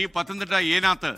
ഈ പത്തനംതിട്ട ഏനാത്ത്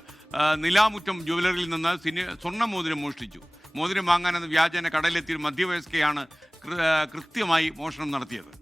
നിലാമുറ്റം ജുവലറിയിൽ നിന്ന് സിനി സ്വർണ മോതിരം മോഷ്ടിച്ചു. മോതിരം വാങ്ങാനെന്ന് വ്യാജേന കടലിലെത്തിയ മധ്യവയസ്കയാണ് കൃത്യമായി മോഷണം നടത്തിയത്.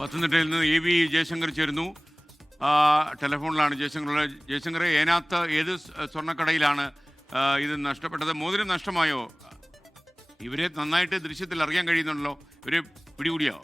പത്തനംതിട്ടയിൽ നിന്ന് എ വി ജയശങ്കർ ചേരുന്നു. ടെലിഫോണിലാണ് ജയശങ്കർ. ജയശങ്കറെ ഏനാത്ത് ഏത് സ്വർണക്കടയിലാണ് ഇത് നഷ്ടപ്പെട്ടത്? മോതിരം നഷ്ടമായോ? ഇവരെ നന്നായിട്ട് ദൃശ്യത്തിൽ അറിയാൻ കഴിയുന്നുണ്ടല്ലോ. ഇവരെ പിടികൂടിയോ?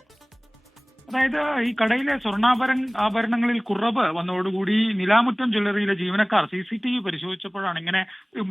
അതായത് ഈ കടയിലെ സ്വർണാഭരണ ആഭരണങ്ങളിൽ കുറവ് വന്നതോടുകൂടി നിലാമുറ്റം ജ്വല്ലറിയിലെ ജീവനക്കാർ സി സി ടി വി പരിശോധിച്ചപ്പോഴാണ് ഇങ്ങനെ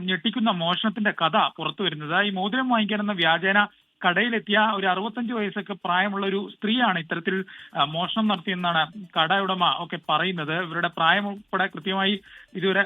ഞെട്ടിക്കുന്ന മോഷണത്തിന്റെ കഥ പുറത്തു വരുന്നത്. ഈ മോതിരം വാങ്ങിക്കാനെന്ന വ്യാജേന കടയിലെത്തിയ ഒരു അറുപത്തഞ്ച് വയസ്സൊക്കെ പ്രായമുള്ള ഒരു സ്ത്രീയാണ് ഇത്തരത്തിൽ മോഷണം നടത്തിയെന്നാണ് കട ഉടമ ഒക്കെ പറയുന്നത്. ഇവരുടെ പ്രായം ഉൾപ്പെടെ കൃത്യമായി ഇതുവരെ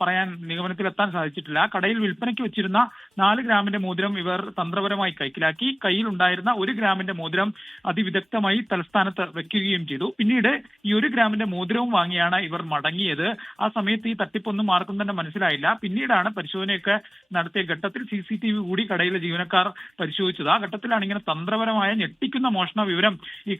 പറയാൻ നിഗമനത്തിലെത്താൻ സാധിച്ചിട്ടില്ല. കടയിൽ വിൽപ്പനയ്ക്ക് വെച്ചിരുന്ന നാല് ഗ്രാമിന്റെ മോതിരം ഇവർ തന്ത്രപരമായി കൈക്കലാക്കി. കയ്യിലുണ്ടായിരുന്ന ഒരു ഗ്രാമിന്റെ മോതിരം അതിവിദഗ്ധമായി തലസ്ഥാനത്ത് വെക്കുകയും ചെയ്തു. പിന്നീട് ഈ ഒരു ഗ്രാമിന്റെ മോതിരവും വാങ്ങിയാണ് ഇവർ മടങ്ങിയത്. ആ സമയത്ത് ഈ തട്ടിപ്പൊന്നും ആർക്കും തന്നെ മനസ്സിലായില്ല. പിന്നീടാണ് പരിശോധനയൊക്കെ നടത്തിയ ഘട്ടത്തിൽ സി സി ടി വി കൂടി കടയിലെ ജീവനക്കാർ പരിശോധിച്ചത്. ഘട്ടത്തിലാണ് ഇങ്ങനെ തന്ത്രപരമായ ഞെട്ടിക്കുന്ന മോഷണ വിവരം ഈ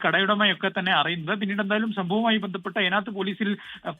കടയുടമയൊക്കെ തന്നെ അറിയുന്നത്. പിന്നീട് എന്തായാലും സംഭവവുമായി ബന്ധപ്പെട്ട അതിനകത്ത് പോലീസിൽ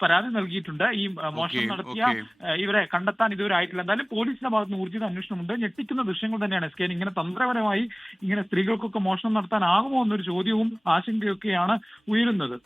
പരാതി നൽകിയിട്ടുണ്ട്. ഈ മോഷണം നടത്തിയ ഇവരെ കണ്ടെത്താൻ ഇതുവരെ ആയിട്ടില്ല. എന്തായാലും പോലീസിന്റെ ഭാഗത്ത് നിന്ന് ഊർജിത അന്വേഷണമുണ്ട് ഞെട്ടിക്കുന്ന ദൃശ്യങ്ങൾ തന്നെയാണ് എസ് കെ ഇങ്ങനെ തന്ത്രപരമായി ഇങ്ങനെ സ്ത്രീകൾക്കൊക്കെ മോഷണം നടത്താനാകുമോ എന്നൊരു ചോദ്യവും ആശങ്കയൊക്കെയാണ് ഉയരുന്നത്.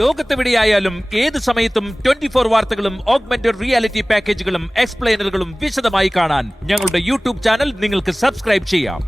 ലോകത്തെവിടെയായാലും ഏത് സമയത്തും ട്വന്റി ഫോർ വാർത്തകളും ഓഗ്മെന്റഡ് റിയാലിറ്റി പാക്കേജുകളും എക്സ്പ്ലെയിനറുകളും വിശദമായി കാണാൻ ഞങ്ങളുടെ യൂട്യൂബ് ചാനൽ നിങ്ങൾക്ക് സബ്സ്ക്രൈബ് ചെയ്യാം.